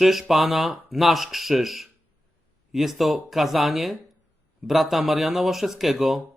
Krzyż Pana, nasz krzyż. Jest to kazanie brata Mariana Łaszewskiego,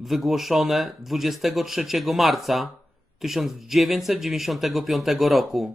wygłoszone 23 marca 1995 roku.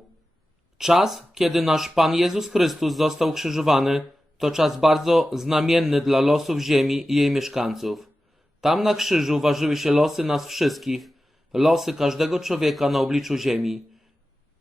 Czas, kiedy nasz Pan Jezus Chrystus został ukrzyżowany, to czas bardzo znamienny dla losów ziemi i jej mieszkańców. Tam na krzyżu ważyły się losy nas wszystkich, losy każdego człowieka na obliczu ziemi.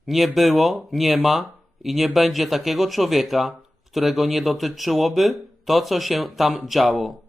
Nie było, nie ma i nie będzie takiego człowieka, którego nie dotyczyłoby to, co się tam działo.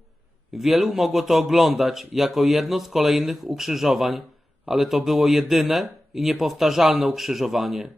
Wielu mogło to oglądać jako jedno z kolejnych ukrzyżowań, ale to było jedyne i niepowtarzalne ukrzyżowanie.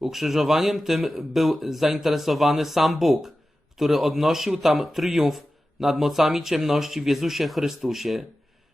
Ukrzyżowaniem tym był zainteresowany sam Bóg, który odnosił tam triumf nad mocami ciemności w Jezusie Chrystusie.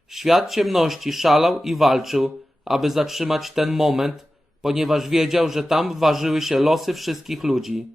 Świat ciemności szalał i walczył, aby zatrzymać ten moment, ponieważ wiedział, że tam ważyły się losy wszystkich ludzi.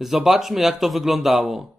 Zobaczmy, jak to wyglądało.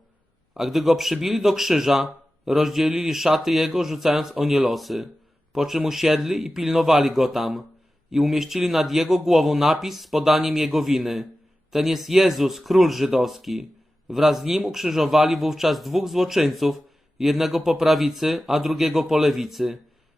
A gdy go przybili do krzyża, rozdzielili szaty jego, rzucając o nie losy. Po czym usiedli i pilnowali go tam. I umieścili nad jego głową napis z podaniem jego winy. Ten jest Jezus, król żydowski. Wraz z nim ukrzyżowali wówczas dwóch złoczyńców, jednego po prawicy, a drugiego po lewicy.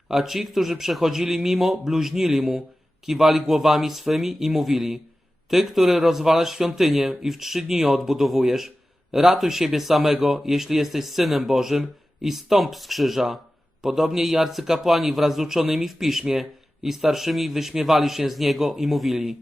A ci, którzy przechodzili mimo, bluźnili mu, kiwali głowami swymi i mówili: Ty, który rozwalasz świątynię i w trzy dni ją odbudowujesz, ratuj siebie samego, jeśli jesteś synem Bożym, i stąp z krzyża. Podobnie i arcykapłani wraz z uczonymi w piśmie i starszymi wyśmiewali się z niego i mówili: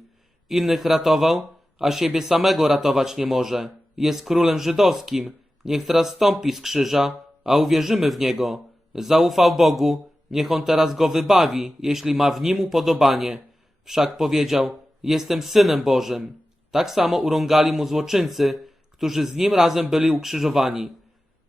Innych ratował, a siebie samego ratować nie może. Jest królem żydowskim. Niech teraz stąpi z krzyża, a uwierzymy w niego. Zaufał Bogu, niech on teraz go wybawi, jeśli ma w nim upodobanie. Wszak powiedział: Jestem synem Bożym. Tak samo urągali mu złoczyńcy, którzy z nim razem byli ukrzyżowani.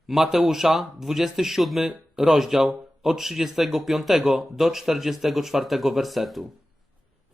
Mateusza, 27 rozdział, od 35 do 44 wersetu.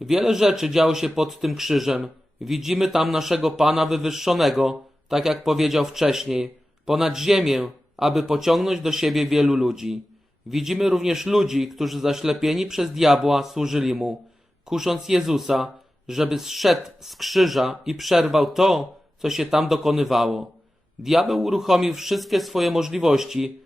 Wiele rzeczy działo się pod tym krzyżem. Widzimy tam naszego Pana wywyższonego, tak jak powiedział wcześniej, ponad ziemię, aby pociągnąć do siebie wielu ludzi. Widzimy również ludzi, którzy zaślepieni przez diabła służyli mu, kusząc Jezusa, żeby zszedł z krzyża i przerwał to, co się tam dokonywało. Diabeł uruchomił wszystkie swoje możliwości,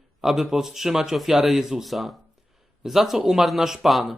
aby powstrzymać ofiarę Jezusa. Za co umarł nasz Pan?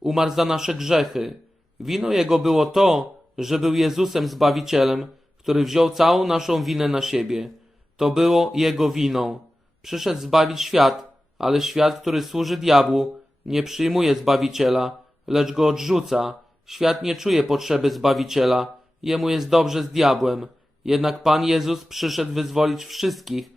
Umarł za nasze grzechy. Wino Jego było to, że był Jezusem Zbawicielem, który wziął całą naszą winę na siebie. To było Jego winą. Przyszedł zbawić świat, ale świat, który służy diabłu, nie przyjmuje Zbawiciela, lecz go odrzuca. Świat nie czuje potrzeby Zbawiciela, jemu jest dobrze z diabłem. Jednak Pan Jezus przyszedł wyzwolić wszystkich,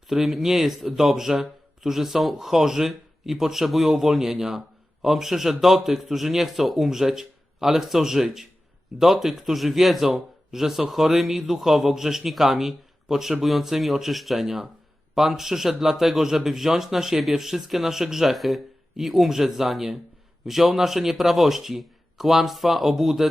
którym nie jest dobrze, którzy są chorzy i potrzebują uwolnienia. On przyszedł do tych, którzy nie chcą umrzeć, ale chcą żyć. Do tych, którzy wiedzą, że są chorymi duchowo grzesznikami, potrzebującymi oczyszczenia. Pan przyszedł dlatego, żeby wziąć na siebie wszystkie nasze grzechy i umrzeć za nie. Wziął nasze nieprawości, kłamstwa, obłudę,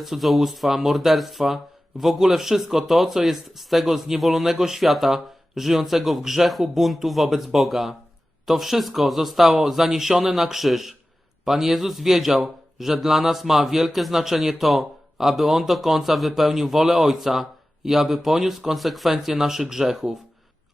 cudzołóstwa, morderstwa, w ogóle wszystko to, co jest z tego zniewolonego świata, żyjącego w grzechu, buntu wobec Boga. To wszystko zostało zaniesione na krzyż. Pan Jezus wiedział, że dla nas ma wielkie znaczenie to, aby On do końca wypełnił wolę Ojca i aby poniósł konsekwencje naszych grzechów.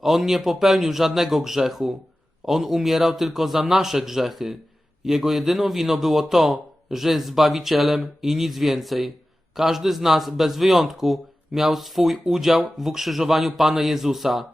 On nie popełnił żadnego grzechu. On umierał tylko za nasze grzechy. Jego jedyną winą było to, że jest Zbawicielem i nic więcej. Każdy z nas, bez wyjątku, miał swój udział w ukrzyżowaniu Pana Jezusa.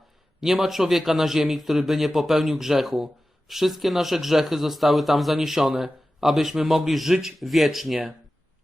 Nie ma człowieka na ziemi, który by nie popełnił grzechu. Wszystkie nasze grzechy zostały tam zaniesione, abyśmy mogli żyć wiecznie.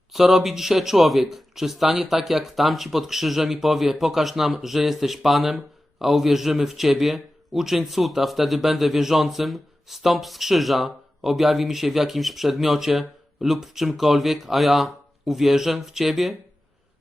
Co robi dzisiaj człowiek? Czy stanie tak jak tamci pod krzyżem i powie: Pokaż nam, że jesteś Panem, a uwierzymy w Ciebie? Uczyń cud, a wtedy będę wierzącym. Stąp z krzyża, objawi mi się w jakimś przedmiocie lub w czymkolwiek, a ja uwierzę w Ciebie?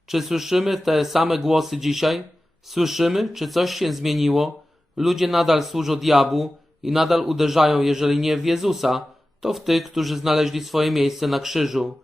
Czy słyszymy te same głosy dzisiaj? Słyszymy, czy coś się zmieniło? Ludzie nadal służą diabłu i nadal uderzają, jeżeli nie w Jezusa, to w tych, którzy znaleźli swoje miejsce na krzyżu.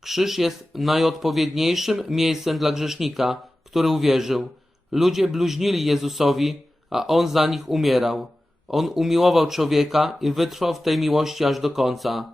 Krzyż jest najodpowiedniejszym miejscem dla grzesznika, który uwierzył. Ludzie bluźnili Jezusowi, a On za nich umierał. On umiłował człowieka i wytrwał w tej miłości aż do końca.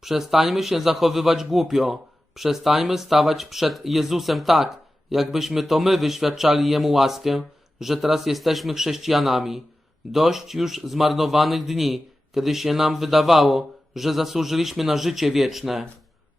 Przestańmy się zachowywać głupio. Przestańmy stawać przed Jezusem tak, jakbyśmy to my wyświadczali Jemu łaskę, że teraz jesteśmy chrześcijanami. Dość już zmarnowanych dni, kiedy się nam wydawało, że zasłużyliśmy na życie wieczne,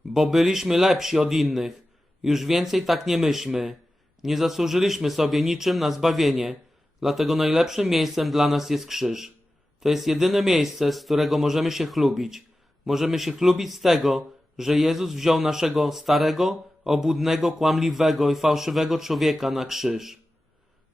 bo byliśmy lepsi od innych. Już więcej tak nie myślmy. Nie zasłużyliśmy sobie niczym na zbawienie, dlatego najlepszym miejscem dla nas jest krzyż. To jest jedyne miejsce, z którego możemy się chlubić. Możemy się chlubić z tego, że Jezus wziął naszego starego, obłudnego, kłamliwego i fałszywego człowieka na krzyż.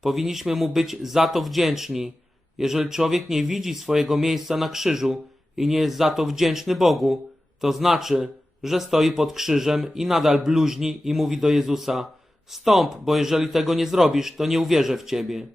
Powinniśmy mu być za to wdzięczni. Jeżeli człowiek nie widzi swojego miejsca na krzyżu i nie jest za to wdzięczny Bogu, to znaczy, że stoi pod krzyżem i nadal bluźni i mówi do Jezusa: Stąp, bo jeżeli tego nie zrobisz, to nie uwierzę w ciebie.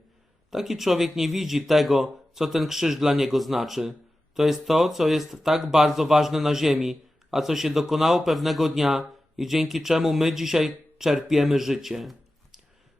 Taki człowiek nie widzi tego, co ten krzyż dla niego znaczy. To jest to, co jest tak bardzo ważne na ziemi, a co się dokonało pewnego dnia i dzięki czemu my dzisiaj czerpiemy życie.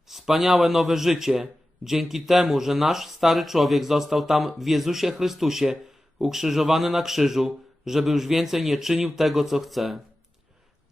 Wspaniałe nowe życie, dzięki temu, że nasz stary człowiek został tam w Jezusie Chrystusie, ukrzyżowany na krzyżu, żeby już więcej nie czynił tego, co chce.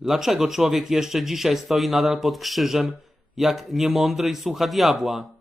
Dlaczego człowiek jeszcze dzisiaj stoi nadal pod krzyżem, jak niemądry i słucha diabła?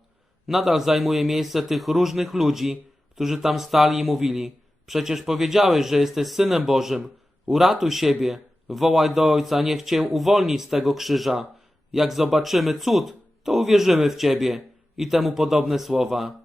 Nadal zajmuje miejsce tych różnych ludzi, którzy tam stali i mówili: Przecież powiedziałeś, że jesteś synem Bożym, uratuj siebie, wołaj do Ojca, niech cię uwolni z tego krzyża. Jak zobaczymy cud, to uwierzymy w ciebie i temu podobne słowa.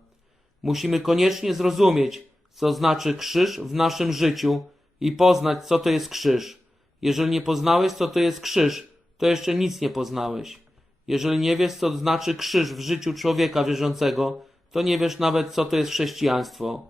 Musimy koniecznie zrozumieć, co znaczy krzyż w naszym życiu i poznać, co to jest krzyż. Jeżeli nie poznałeś, co to jest krzyż, to jeszcze nic nie poznałeś. Jeżeli nie wiesz, co znaczy krzyż w życiu człowieka wierzącego, to nie wiesz nawet, co to jest chrześcijaństwo.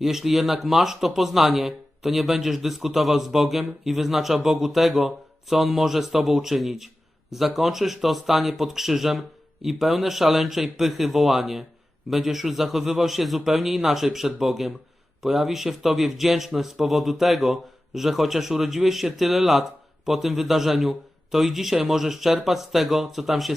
Jeśli jednak masz to poznanie, to nie będziesz dyskutował z Bogiem i wyznaczał Bogu tego, co On może z Tobą uczynić. Zakończysz to stanie pod krzyżem i pełne szaleńczej pychy wołanie. Będziesz już zachowywał się zupełnie inaczej przed Bogiem. Pojawi się w Tobie wdzięczność z powodu tego, że chociaż urodziłeś się tyle lat po tym wydarzeniu, to i dzisiaj możesz czerpać z tego, co tam się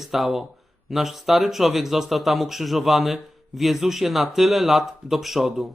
stało. Nasz stary człowiek został tam ukrzyżowany w Jezusie na tyle lat do przodu.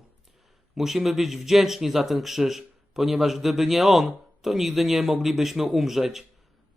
Musimy być wdzięczni za ten krzyż, ponieważ gdyby nie on, to nigdy nie moglibyśmy umrzeć.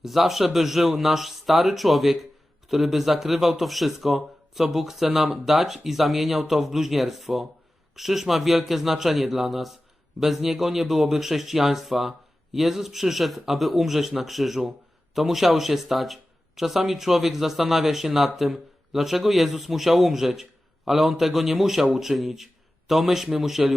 Zawsze by żył nasz stary człowiek, który by zakrywał to wszystko, co Bóg chce nam dać i zamieniał to w bluźnierstwo. Krzyż ma wielkie znaczenie dla nas. Bez niego nie byłoby chrześcijaństwa. Jezus przyszedł, aby umrzeć na krzyżu. To musiało się stać. Czasami człowiek zastanawia się nad tym, dlaczego Jezus musiał umrzeć, ale on tego nie musiał uczynić. To myśmy musieli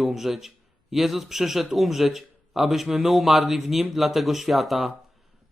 umrzeć. Jezus przyszedł umrzeć, abyśmy my umarli w nim dla tego świata.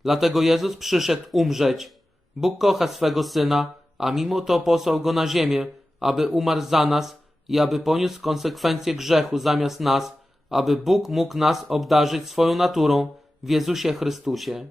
Dlatego Jezus przyszedł umrzeć. Bóg kocha swego syna, a mimo to posłał go na ziemię, aby umarł za nas i aby poniósł konsekwencje grzechu zamiast nas, aby Bóg mógł nas obdarzyć swoją naturą w Jezusie Chrystusie.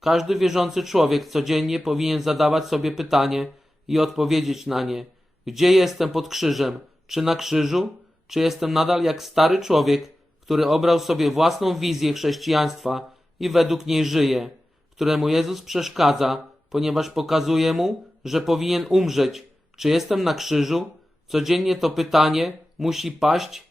Każdy wierzący człowiek codziennie powinien zadawać sobie pytanie i odpowiedzieć na nie: Gdzie jestem pod krzyżem? Czy na krzyżu? Czy jestem nadal jak stary człowiek, który obrał sobie własną wizję chrześcijaństwa i według niej żyje, któremu Jezus przeszkadza, ponieważ pokazuje mu, że powinien umrzeć? Czy jestem na krzyżu? Codziennie to pytanie musi paść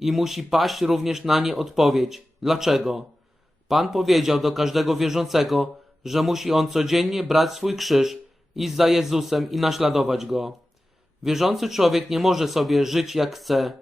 i musi paść również na nie odpowiedź. Dlaczego? Pan powiedział do każdego wierzącego, że musi on codziennie brać swój krzyż, iść za Jezusem i naśladować go. Wierzący człowiek nie może sobie żyć jak chce,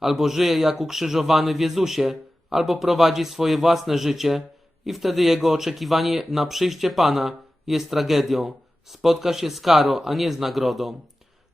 albo żyje jak ukrzyżowany w Jezusie, albo prowadzi swoje własne życie i wtedy jego oczekiwanie na przyjście Pana jest tragedią. Spotka się z karą, a nie z nagrodą.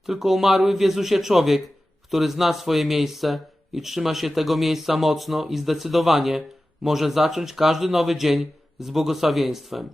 Tylko umarły w Jezusie człowiek, który zna swoje miejsce i trzyma się tego miejsca mocno i zdecydowanie, może zacząć każdy nowy dzień z błogosławieństwem.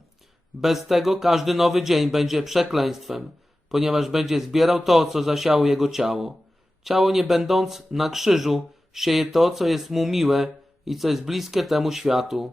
Bez tego każdy nowy dzień będzie przekleństwem, ponieważ będzie zbierał to, co zasiało jego ciało. Ciało nie będąc na krzyżu sieje to, co jest mu miłe i co jest bliskie temu światu.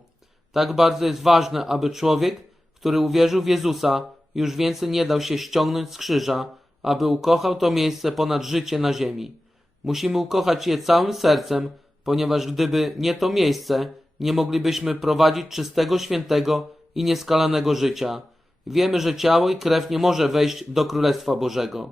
Tak bardzo jest ważne, aby człowiek, który uwierzył w Jezusa, już więcej nie dał się ściągnąć z krzyża, aby ukochał to miejsce ponad życie na ziemi. Musimy ukochać je całym sercem, ponieważ gdyby nie to miejsce, nie moglibyśmy prowadzić czystego, świętego i nieskalanego życia. Wiemy, że ciało i krew nie może wejść do Królestwa Bożego.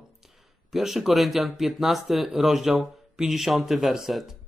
1 Koryntian 15 rozdział 50 werset.